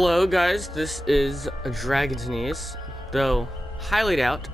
Hello guys, this is Dragonsneeze, though highly doubt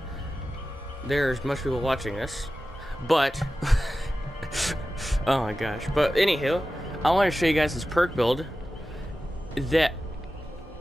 there's much people watching this, but, oh my gosh, but anywho, I want to show you guys this perk build that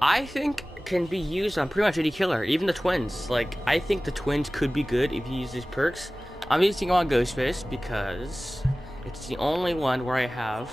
I think can be used on pretty much any killer, even the twins, like, I think the twins could be good if you use these perks. I'm using on Ghostface because it's the only one where I have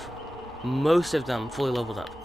most of them fully leveled up.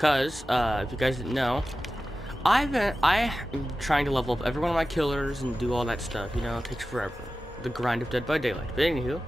Cause, uh, if you guys didn't know, I've been, I am trying to level up every one of my killers and do all that stuff, you know, it takes forever. The grind of Dead by Daylight. But anywho,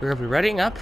we're gonna be readying up,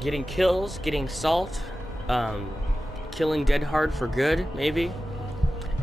getting kills, getting salt, um, killing Dead Hard for good, maybe.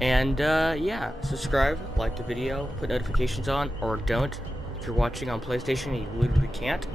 And, uh, yeah, subscribe, like the video, put notifications on, or don't. If you're watching on PlayStation, you literally can't.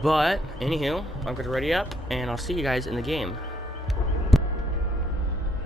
But, anywho, I'm gonna ready up, and I'll see you guys in the game.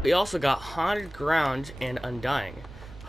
We also got Haunted Ground and Undying.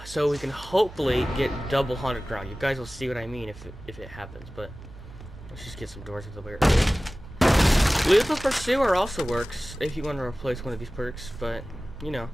So we can hopefully get double Haunted Ground. You guys will see what I mean if it, if it happens, but let's just get some doors out of the way. Lethal Pursuer also works if you want to replace one of these perks, but, you know.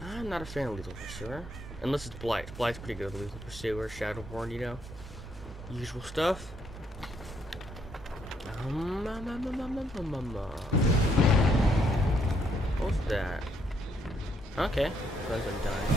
I'm not a fan of Lethal Pursuer. Unless it's Blight. Blight's pretty good. Lethal Pursuer, Shadowborn, you know. Usual stuff. Um, um, um. What's that? Okay. Wasn't dying.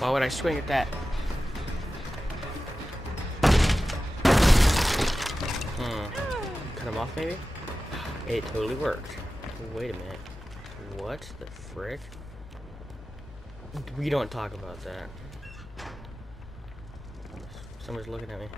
Why would I swing at that? Hmm. Cut him off, maybe? It totally worked. Wait a minute. What the frick? We don't talk about that. Someone's looking at me.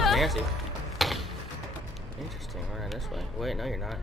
That's Nancy. Interesting, we're on this way. Wait, no you're not.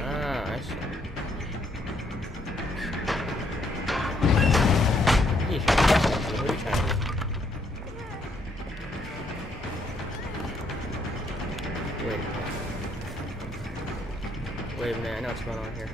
Ah, I see. Are you trying to do? Wait a minute. Wait a minute, I know what's going on here.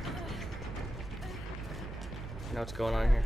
I know what's going on here.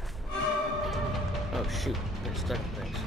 Oh shoot, get stuck in things.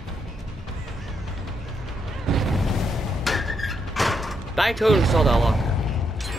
I totally saw that locker.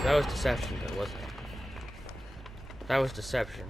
That was deception, though, wasn't it? That was deception.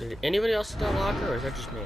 Did anybody else see that locker, or is that just me?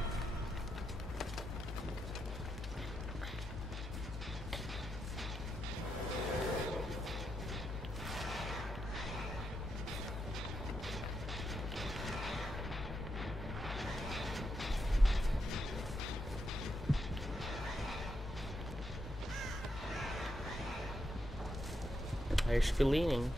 I be leaning.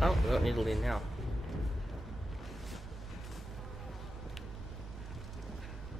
Oh, we don't need to lean now.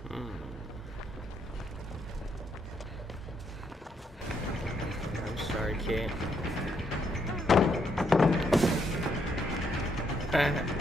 Hmm. I'm sorry, Kate.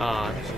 Ah, this is.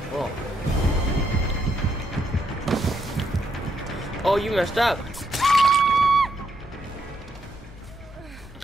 Oh, you messed up.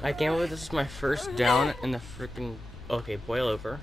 I can't believe this is my first down in the freaking. Okay, boil over.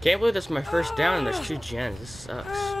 Can't believe this is my first down and there's two gens. This sucks.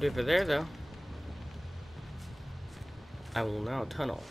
Somebody over there, though. I will now tunnel.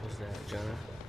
What's that, Jonah?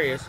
There he is.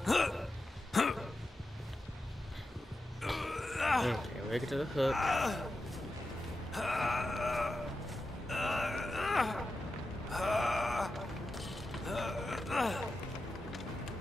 Okay, make it to the hook.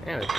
There we go.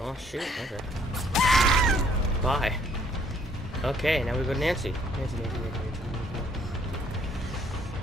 Oh shoot, okay. Bye. Okay, now we go to Nancy. Nancy, Nancy, Nancy, Nancy.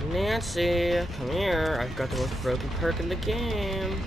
Nancy, come here. I've got the most broken perk in the game.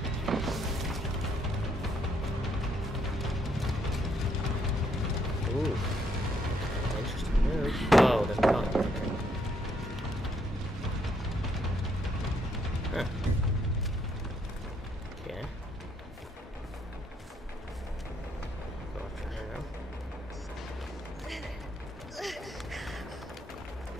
Ooh. Interesting move. Oh, that's not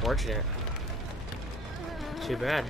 Unfortunate. Too bad.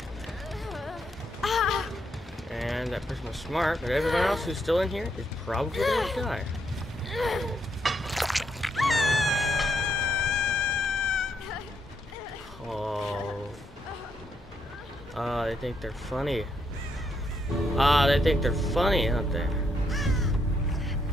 And that person was smart, but everyone else who's still in here is probably gonna die. Oh. Ah, they think they're funny. Ah, they think they're funny, don't they?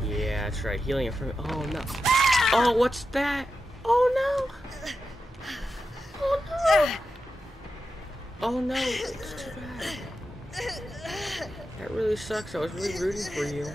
Yeah, that's right. Healing it from. Oh no. Oh, what's that? Oh no. Oh no. It's too bad. That really sucks. I was really rooting for you.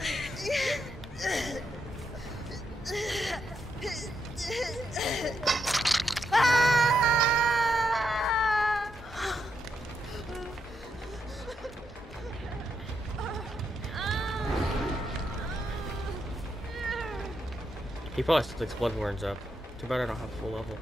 He probably still thinks Blood Warden's up. Too bad I don't have full level.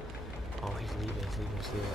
Oh, he's leaving. He's leaving. He's leaving.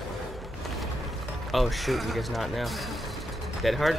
Oh shoot, he does not know. Dead hard?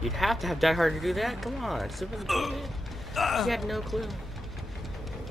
You'd have to have Dead Hard to do that? Come on, Super. He had no clue.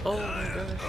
Oh my gosh.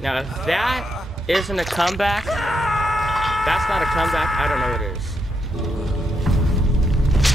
Now if that isn't a comeback, that's not a comeback, I don't know what is.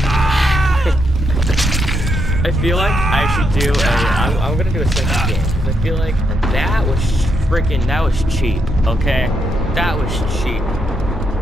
I feel like I should do a, I'm, I'm gonna do a second game, because I feel like that was freaking, that was cheap, okay? That was cheap.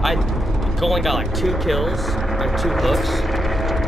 I only got like two kills and two hooks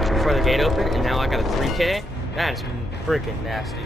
before the gate opened, and now I got a 3k. That is freaking nasty.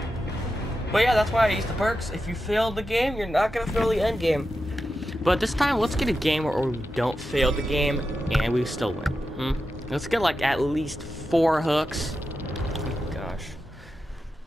But yeah, that's why I use the perks. If you fail the game, you're not gonna fail the end game. But this time, let's get a game where we don't fail the game and we still win. Hmm? Let's get like at least four hooks. Oh my gosh.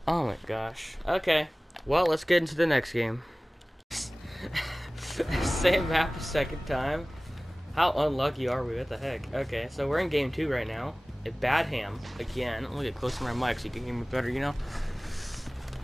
Oh my gosh. Okay. Well, let's get into the next game. Same map a second time. How unlucky are we? What the heck? Okay, so we're in game two right now. At Badham again. Let me get close to my mic so you can hear me better, you know?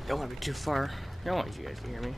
Don't want to be too far. I don't want you guys to hear me.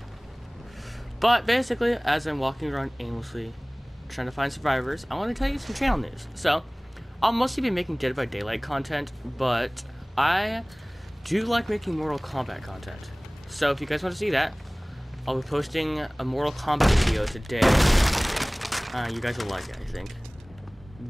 But basically, as I'm walking around aimlessly, trying to find survivors, I want to tell you some channel news. So, I'll mostly be making Dead by Daylight content, but I do like making Mortal Kombat content. So if you guys want to see that, I'll be posting a Mortal Kombat video today. Uh, you guys will like it, I think.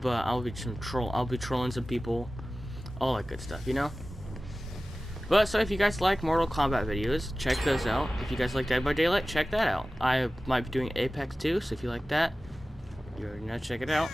But I'll be some troll. I'll be trolling some people, all that good stuff, you know. But so if you guys like Mortal Kombat videos, check those out. If you guys like Dead by Daylight, check that out. I might be doing Apex too, so if you like that, you already know. Check it out.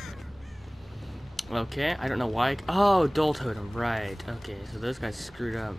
Okay, I don't know why. Oh, Dull Totem, right. Okay, so those guys screwed up.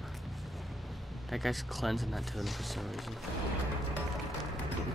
That guy's cleansing that totem for some reason.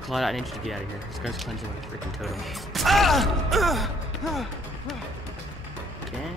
Claude, I need you to get out of here. This guy's cleansing my freaking totem. Okay.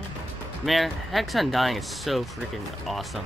Man, Hex Undying is so freaking awesome.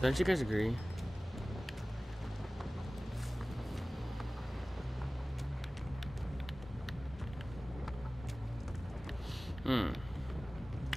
Don't you guys agree? Hmm.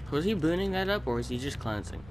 Was he booning that up or was he just cleansing?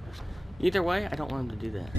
Either way, I don't want him to do that.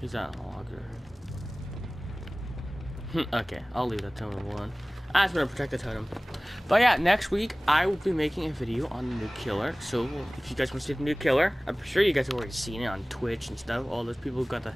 He's on logger. Hmm, okay, I'll leave that totem alone. I just want to protect the totem. But yeah, next week I will be making a video on the new killer. So if you guys want to see the new killer, I'm sure you guys have already seen it on Twitch and stuff. All those people who got the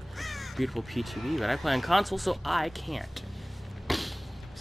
beautiful PTB, but I play on console, so I can't.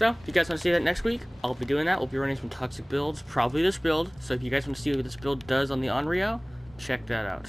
So, if you guys want to see that next week, I'll be doing that. We'll be running some toxic builds, probably this build. So if you guys want to see what this build does on the Onryo, check that out.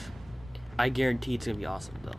I guarantee it's going to be awesome, though.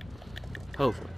Hopefully.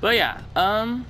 But yeah, um,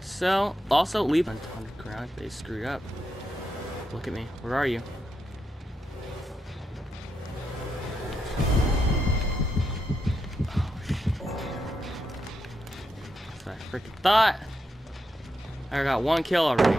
so, also leave on the ground they screwed up. Look at me. Where are you? Oh, shit. I freaking thought. I got one kill already.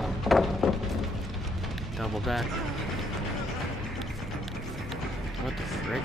Double back. What the frick?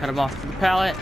Cut him off to the pallet,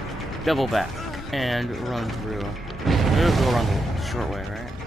double back, and run through. We'll go the short way, right?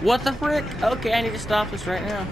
What the frick? Okay, I need to stop this right now.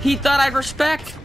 He thought I'd respect.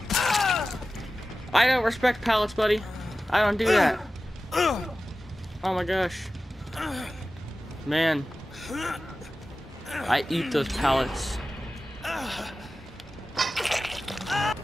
I don't respect pallets, buddy. I don't do that. Oh my gosh. Man. I eat those pallets.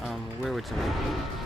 Um, where would somebody be?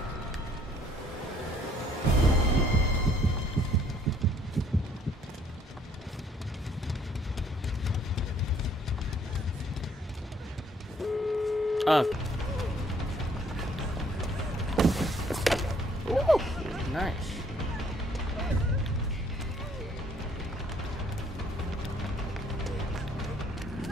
Up. Ooh, nice.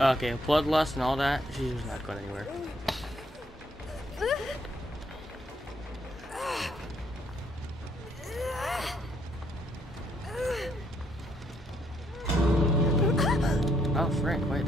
Okay, bloodlust and all that. She's not going anywhere.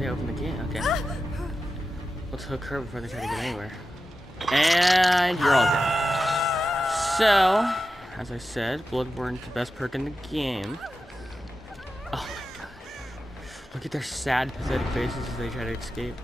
They open the gate? Okay. Let's hook her before they try to get anywhere. And you're all dead. So, as I said, Blood Warden's the best perk in the game. Oh my god. Look at their sad, pathetic faces as they try to escape.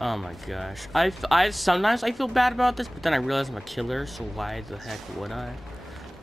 Oh my gosh. I, I sometimes I feel bad about this, but then I realize I'm a killer, so why the heck would I?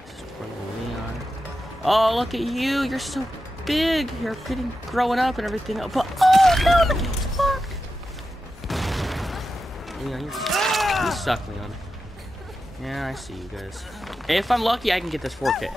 This is poor Leon. Oh, look at you. You're so big. You're getting growing up and everything. But oh no, fucked. Leon, you're, you suck, Leon. Yeah, I see you guys. If I'm lucky, I can get this 4K.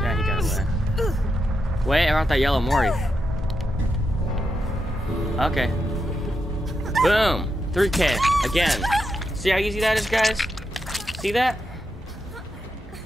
Yeah, he got away. Wait, I want that yellow Mori. Okay. Boom! 3K. Again. See how easy that is, guys? See that?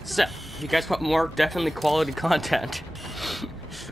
So, if you guys want more definitely quality content,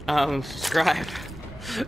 um, subscribe.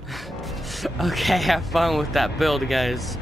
okay, have fun with that build, guys.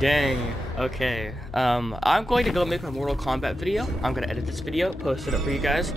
Dang. Okay. Um, I'm going to go make my Mortal Kombat video. I'm going to edit this video, post it up for you guys.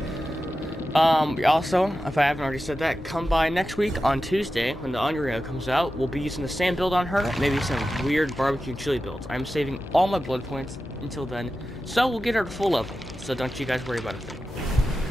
Um, also, if I haven't already said that, come by next week on Tuesday when the Onryo comes out. We'll be using the same build on her, maybe some weird barbecue chili builds. I'm saving all my blood points until then, so we'll get her to full level. So don't you guys worry about a thing.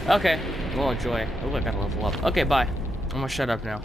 Okay, we'll enjoy. Oh, I gotta level up. Okay, bye. I'm gonna shut up now.